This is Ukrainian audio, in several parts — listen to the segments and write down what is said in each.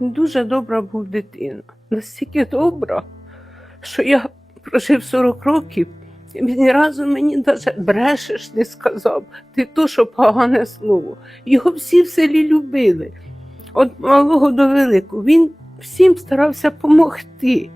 Дуже добра був дитина. Настільки добра, що я прожив 40 років, і він разу мені навіть брешеш не сказав. Ти то, що погане слово. Його всі в селі любили. От малого до великого. Він всім старався допомогти.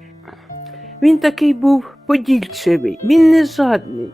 Він такий був подільчивий, він не жадний.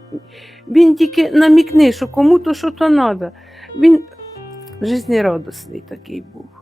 Він тільки намікне, що кому то що то треба. Він жизнерадісний такий був.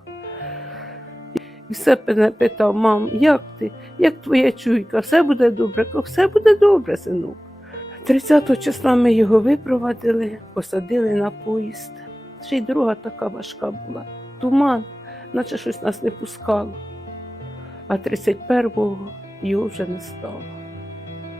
Все питав, мам, як ти? Як твоя чуйка? Все буде добре? Все буде добре, синок. 30-го числа ми його випровадили, посадили на поїзд. Ще й дорога така важка була. Туман, наче щось нас не пускало. А 31-го його вже не стало.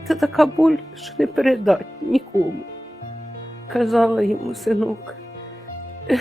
Це така боль, що не передать нікому. Казала йому синок,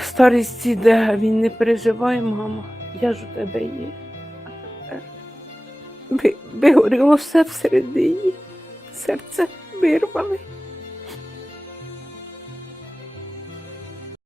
старість іде, він не переживай, мама, я ж у тебе є. Вигоріло все всередині, серце вирвали.